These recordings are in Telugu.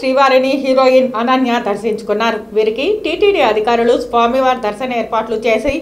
శ్రీవారిని హీరోయిన్ అనన్య దర్శించుకున్నారు. వీరికి టీటీడీ అధికారులు స్వామివారి దర్శన ఏర్పాట్లు చేసి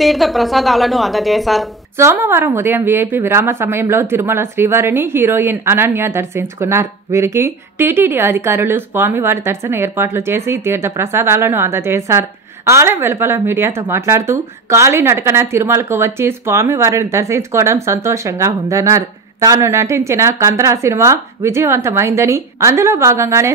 తీర్థ ప్రసాదాలను అందజేశారు. సోమవారం ఉదయం వీఐపీ విరామ సమయంలో తిరుమల శ్రీవారిని హీరోయిన్ అనన్య దర్శించుకున్నారు. వీరికి టీటీడీ అధికారులు స్వామివారి దర్శన ఏర్పాట్లు చేసి తీర్థ ప్రసాదాలను అందజేశారు. ఆలయం వెలుపల మీడియాతో మాట్లాడుతూ ఖాళీ నడకన తిరుమలకు వచ్చి స్వామివారిని దర్శించుకోవడం సంతోషంగా ఉందన్నారు. తాను నటించిన కందరా సినిమా విజయవంతమైందని అందులో భాగంగానే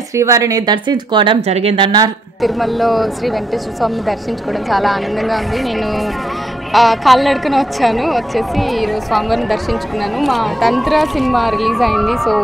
శ్రీవారిని దర్శించుకోవడం జరిగిందన్నారు. తిరుమలలో శ్రీ వెంకటేశ్వర స్వామిని దర్శించుకోవడం చాలా ఆనందంగా ఉంది. నేను ఆ, కాలినడకన వచ్చాను. వచ్చేసి ఈరోజు స్వామివారిని దర్శించుకున్నాను. మా తంత్ర సినిమా రిలీజ్ అయింది. సో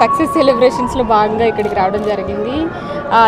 సక్సెస్ సెలబ్రేషన్స్లో భాగంగా ఇక్కడికి రావడం జరిగింది.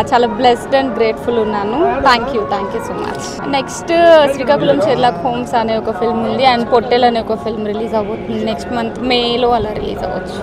చాలా బ్లెస్డ్ అండ్ గ్రేట్ఫుల్ ఉన్నాను. Thank you thank you so much next Srikakulam Sherlock Holmes అనే ఒక ఫిల్మ్ ఉంది. అండ్ పొట్టెల్ అనే ఒక ఫిల్మ్ రిలీజ్ అవ్వబోతుంది నెక్స్ట్ మంత్ మేలో అలా రిలీజ్ అవ్వచ్చు.